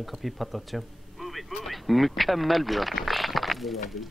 Ben kapıyı patlatacağım. Mükemmel bir geldi?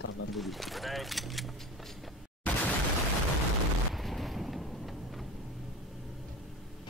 Tamam ben.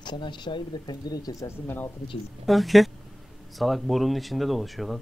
Sen aşağıyı bir de pencereyi kesersin ben altını keserim. Salak borunun içinde dolaşıyor lan.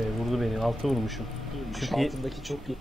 Be vurdu beni. Altı vurmuşum. Şu pi- Altındaki çok iyi.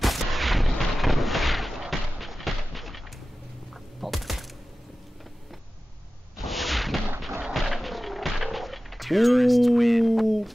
Oo!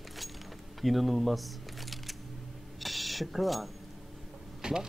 İnanılmaz. Şükran. Lan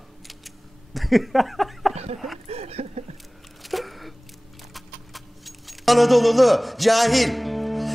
Anadolulu, cahil.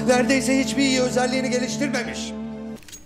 Neredeyse hiçbir iyi özelliğini geliştirmemiş.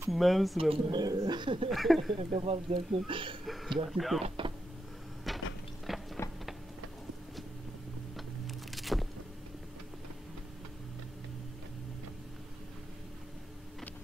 Ben sıra kapatıcaktım. Grafik yok.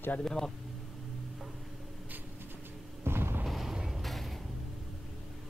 Geldi benim alt.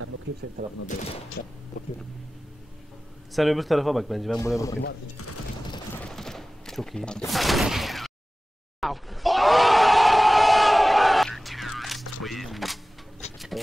Ben bakıyorum senin tarafına doğru. Ya, bakıyorum. Sen öbür tarafa bak bence. Ben buraya. Var. Çok iyi.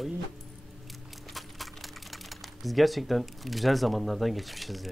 Oy. Biz gerçekten güzel zamanlardan geçmişiz ya.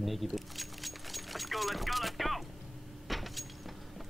Ne gibi?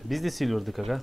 Biz de siliyorduk aga.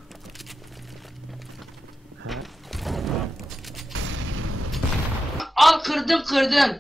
Al kırdım kırdım.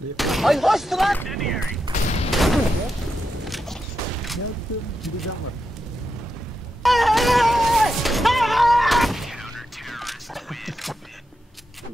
Ne yaptım? Gideceğim var.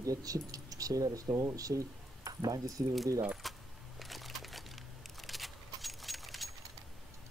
Geçip şeyler işte o şey bence silver değil abi.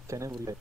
Fene vuruyor.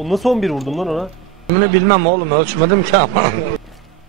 O nasıl 11 vurdum lan ona? Bunu bilmem oğlum ölçmedim ki ama.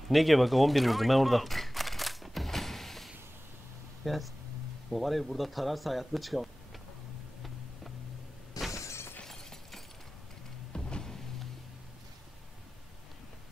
Ne gibi bak 11 vurdum ben orada. Yes. O var ya burada tararsa hayatta çıkamam.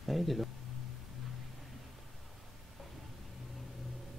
Neydi lan?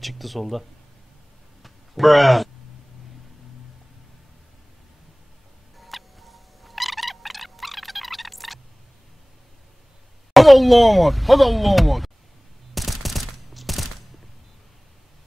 Çıktı solda.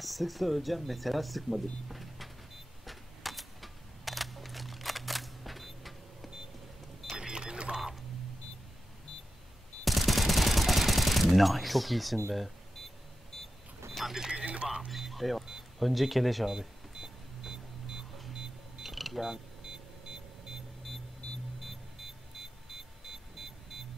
Sıksa öleceğim mesela sıkmadı. Nice. Çok iyisin be. Eyvallah. Önce keleş abi. Yani.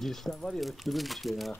Girişten var ya öttürürmüş beni ha.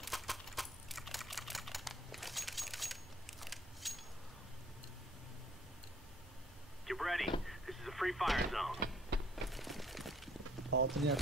Get ready. This is a free fire zone. Altını yak.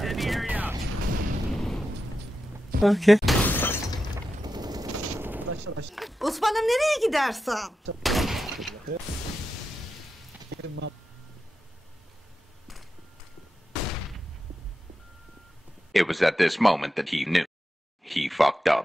Send the area out. Aşağı. Osman'ım nereye gidersen? It was at this moment that he knew. He fucked up.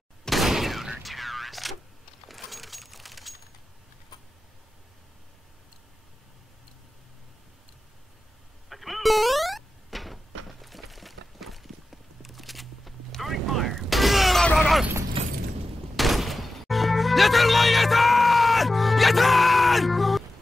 Let's move. Starting fire.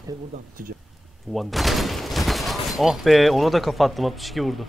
He buradan tutacağım. One day. Ah be ona da kafa attım 62 vurdu.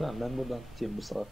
Ben buradan bu salak.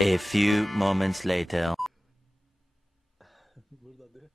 A few moments later. Burada.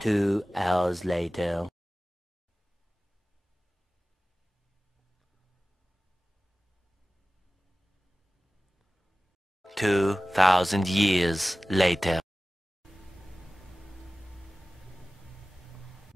Two hours later. Two thousand years later.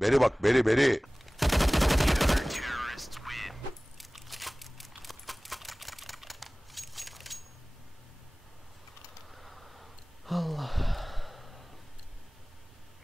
Beri bak beri beri.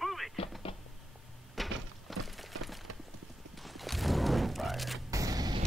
Move it.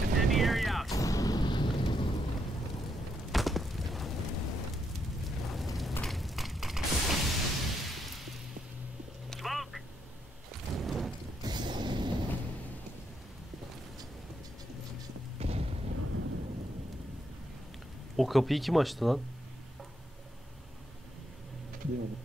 Incendiary out. Smoke. O kapıyı kim açtı lan? Bilmiyorum.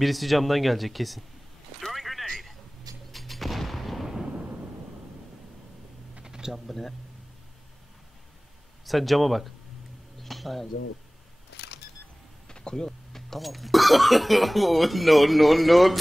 Birisi camdan gelecek kesin. Cam bu ne? Sen cama bak. Aynen camı. Kuruyor. Tamam. no no no no.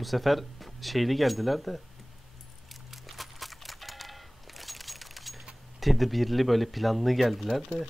Bu sefer şeyli geldiler de. Tedbirli böyle planlı geldiler de.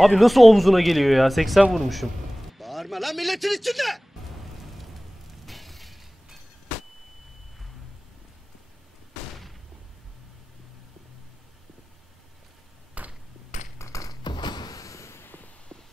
Abi nasıl omzuna geliyor ya? 80 vurmuşum. Bağırma lan milletin içinde.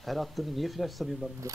Her attığını niye flash sanıyor ben de?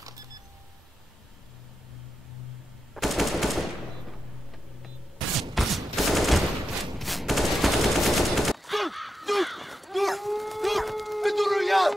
Dur dur bir durun ya.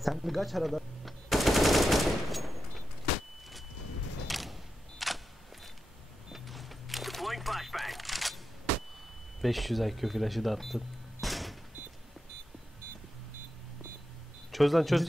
Sen bir kaç arada? Deploying flashbang. 500 IQ flash'ı da attın. Çöz lan çöz.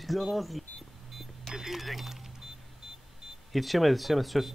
Yetişemez yetişemez çöz.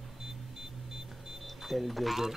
LCD.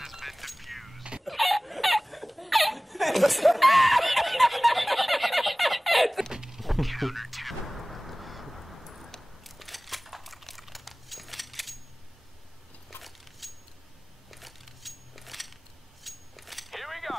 Here we go.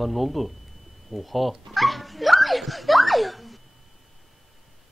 Lan ne oldu? Oha.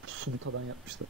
Suntadan yapmışlar.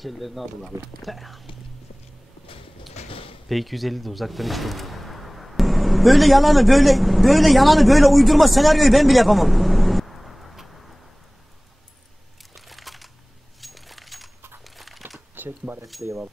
Aha ilk ellerini aldılar. P250 de uzaktan hiç vurmuyor. Böyle yalanı böyle böyle yalanı böyle uydurma senaryoyu ben bile yapamam. Çek baretteyi valla.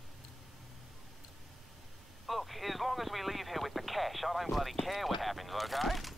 Look, as long as we leave here with the cash, I don't bloody care what happens, okay?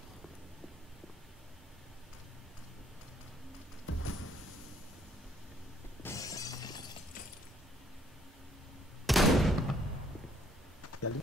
Geldim.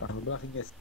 Bana bırakın gelsin.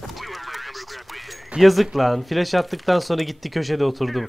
We will make them regret this day. Yazık lan. Flash attıktan sonra gitti köşede oturdu.